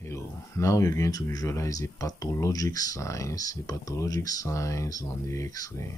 you now you're going to visualize the pathologic signs the pathologic signs on the x-ray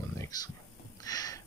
on x-ray.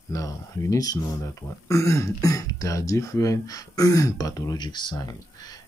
Now you need to know that one. There are different pathologic signs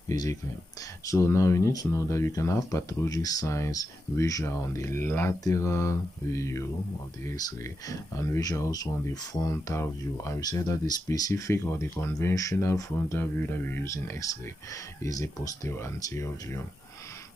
basically. So now you need to know that you can have pathologic signs which are on the lateral view of the x-ray and which are also on the frontal view. And we said that the specific or the conventional frontal view that we use in x-ray is the posterior anterior view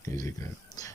basically.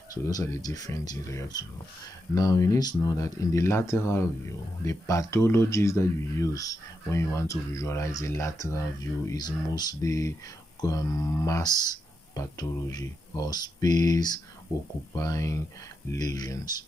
So those are the different things that you have to know. Now you need to know that in the lateral view the pathologies that you use when you want to visualize the lateral view is mostly mass pathology or space occupying lesions.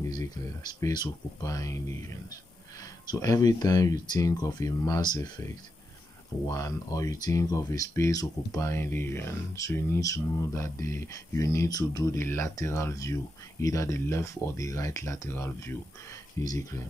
Basically space occupying lesions. So every time you think of a mass effect one or you think of a space occupying lesion so you need to know that the you need to do the lateral view either the left or the right lateral view basically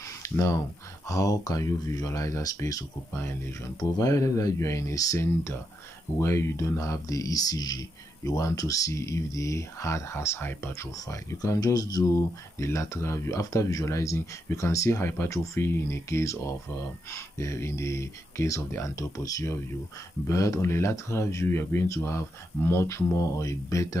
now how can you visualize a space occupying lesion? Provided that you are in a center where you don't have the ecg you want to see if the heart has hypertrophy. You can just do the lateral view. After visualizing you can see hypertrophy in the case of uh, in the case of the anteroposterior view but on the lateral view you're going to have much more or a better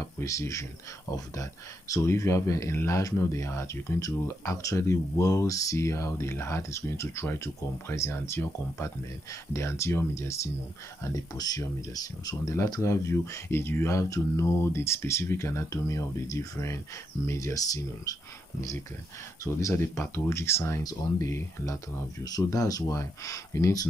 appreciation of that so if you have an enlargement of the heart you're going to actually well see how the heart is going to try to compress the anterior compartment the anterior mediastinum and the posterior mediastinum so on the lateral view it, you have to know the specific anatomy of the different mediastinums. Basically, so these are the pathologic signs on the lateral view. So that's why you need to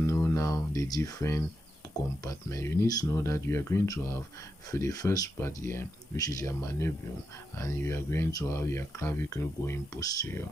know now the different compartment. You need to know that you are going to have for the first part here, which is your manubrium, and you are going to have your clavicle going posterior,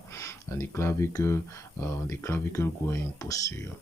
and the clavicle, uh, the clavicle going posterior.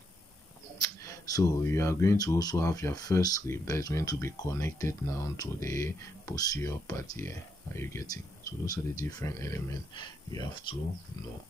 So you are going to also have your first rib that is going to be connected now to the posterior part here. Are you getting? So those are the different elements you have to know.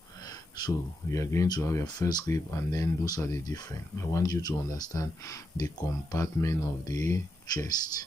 So you are going to have your first rib and then those are the different. I want you to understand the compartment of the chest.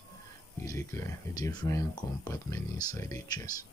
Basically, the different compartment inside the chest.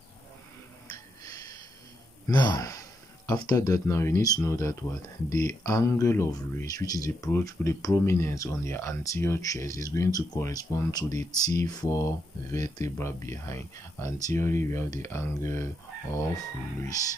Now after that now you need to know that what the angle of raise which is the, pro the prominence on your anterior chest is going to correspond to the T4 vertebra behind anteriorly we have the angle of raise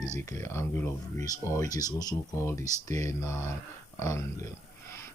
basically angle of raise or it is also called the sternal angle.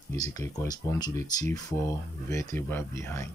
Basically correspond to the T4 vertebra behind.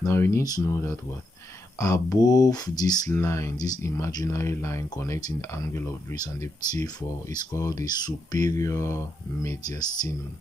Now you need to know that what? Above this line this imaginary line connecting the angle of raise and the T4 is called the superior mediastinum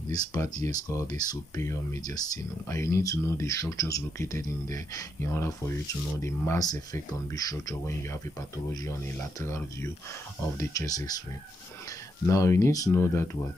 this part here is called the superior mediastinum and you need to know the structures located in there in order for you to know the mass effect on this structure when you have a pathology on a lateral view of the chest x-ray. Now you need to know that what?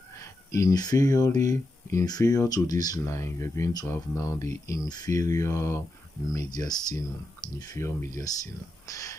Inferiorly inferior to this line you're going to have now the inferior mediastinum, inferior mediastinum.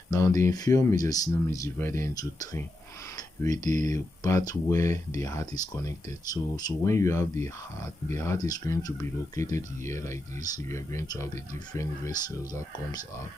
Now the inferior mediastinum is divided into three with the part where the heart is connected. So so when you have the heart, the heart is going to be located here like this. You are going to have the different vessels that comes out.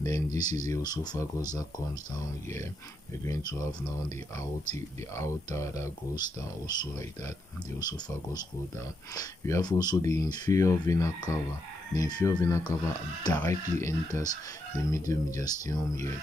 Then this is the esophagus that comes down here. You're going to have now the aortic, the aorta that goes down also like that. The esophagus go down. You have also the inferior vena cava the inferior vena cava directly enters the medial mediastinum here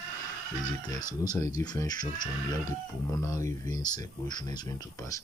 so those are the different structures you have the pulmonary vein separation is going to pass.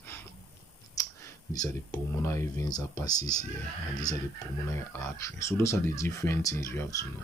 These are the pulmonary veins that passes here and these are the pulmonary artery. So those are the different things you have to know.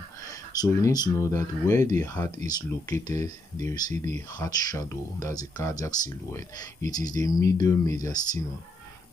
So you need to know that where the heart is located there you see the heart shadow. That's the cardiac silhouette. It is the middle mediastinum.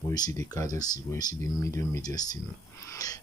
Where you see the cardiac silhouette you see the middle mediastinum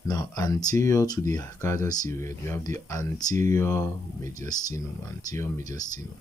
now, anterior to the cardiac silhouette, you have the anterior mediastinum, anterior mediastinum.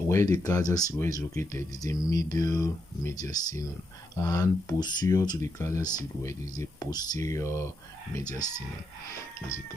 Where the cardiac silhouette is located is the middle mediastinum, and posterior to the cardiac silhouette is the posterior mediastinum.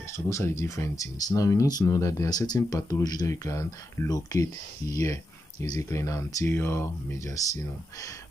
So those are the different things. Now, you need to know that there are certain pathology that you can locate here in anterior mediastinum.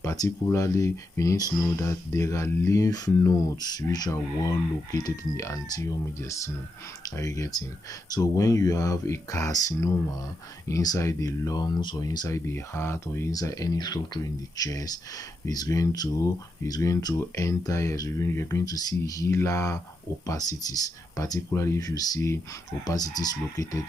Particularly, you need to know that there are lymph nodes which are well located in the anterior mediastinum. Are you getting? So when you have a carcinoma inside the lungs or inside the heart or inside any structure in the chest, it's going to it's going to enter. Yes, you're going to see hilar opacities, particularly if you see opacities located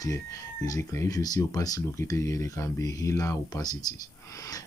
here. It? If you see opacity located here, there can be hilar opacities.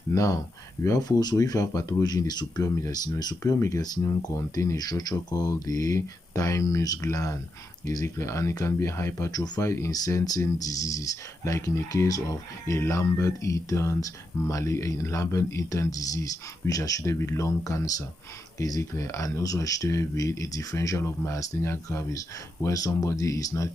Now, you have also, if you have pathology in the superior mediastinum, superior mediastinum contains a structure called the thymus gland, basically, and it can be hypertrophied in certain diseases, like in the case of a Lambert-Eaton Lambert-Eaton disease, which is associated with lung cancer, basically, and also associated with a differential of myasthenia gravis, where somebody is not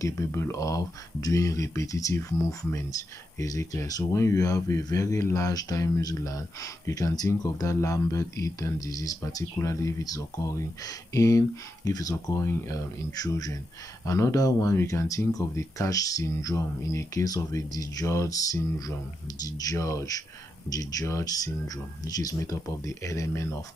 capable of doing repetitive movements, basically. So when you have a very large thymus gland, you can think of that Lambert-Eaton disease, particularly if it's occurring in if it's occurring um, in children. Another one we can think of the Catch syndrome in a case of a DiGeorge syndrome, DiGeorge, DiGeorge syndrome, which is made up of the element of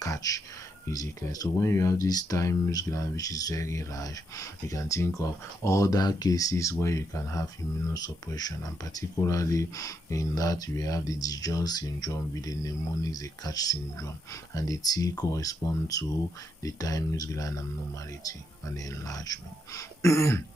catch physically. So when you have this thymus gland which is very large, you can think of other cases where you can have immunosuppression, and particularly in that you have the DiGeorge syndrome with the mnemonics, the catch syndrome, and the T correspond to the thymus gland abnormality and enlargement.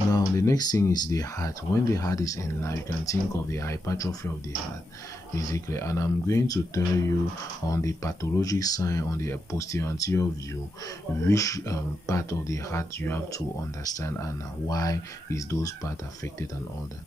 Now, the next thing is the heart. When the heart is enlarged, you can think of the hypertrophy of the heart, basically. And I'm going to tell you on the pathologic sign on the posterior anterior view, which um, part of the heart you have to understand and why is those part affected and all that.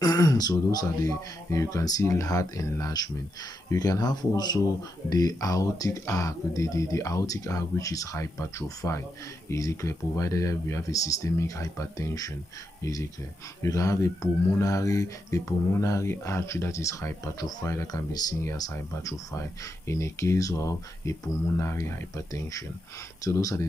So those are the you can see heart enlargement. You can have also the aortic arc, the, the, the aortic arc which is hypertrophied, is it that we have a systemic hypertension, is it? You can have a pulmonary, the pulmonary artery that is hypertrophied that can be seen as hypertrophied in a case of a pulmonary hypertension. So those are the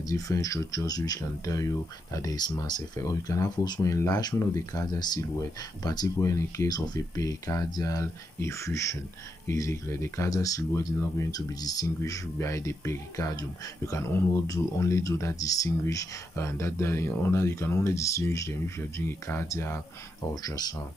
different structures which can tell you that there is mass effect. Or you can have also enlargement of the cardiac silhouette, particularly in case of a pericardial effusion. Basically, the cardiac silhouette is not going to be distinguished by the pericardium. You can only do only do that distinguish uh, that that you can only distinguish them if you're doing a cardiac ultrasound.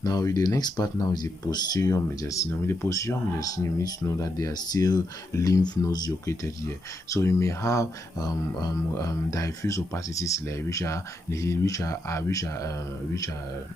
Now, with the next part now is the posterior mediastinum. With the posterior mediastinum, you need to know that there are still lymph nodes located here. So you may have um, um, um diffuse opacities like which are which are which are uh, which are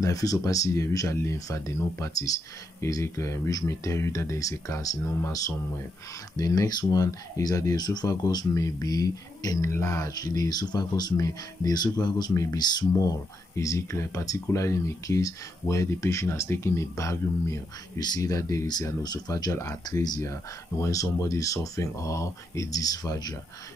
diffuse opacity which are lymphadenopathies is uh, which may tell you that there is a carcinoma somewhere the next one is that the esophagus may be enlarged. The esophagus may the esophagus may be small. Is it clear particularly in a case where the patient has taken a barium meal you see that there is an esophageal atresia when somebody is suffering or a dysphagia.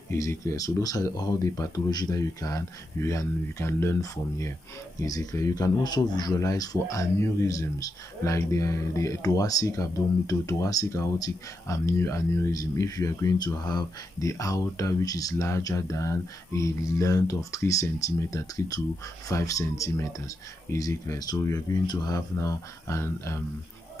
Is it clear so those are all the pathology that you can you can you can learn from here. Is it clear you can also visualize for aneurysms like the the thoracic abdominal thoracic aortic aneurysm if you are going to have the aorta which is larger than a length of 3 centimeter 3 to 5 centimeters is it clear? So you're going to have now an um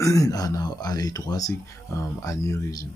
an, a thoracic um, aneurysm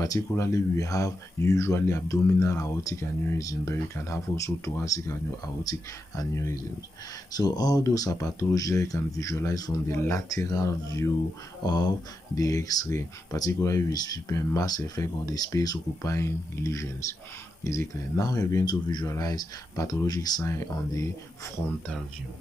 particularly we have usually abdominal aortic aneurysm but you can have also thoracic aortic aneurysms so all those are pathologies you can visualize from the lateral view of the x-ray particularly with mass effect or the space occupying lesions is it clear now we're going to visualize pathologic sign on the frontal view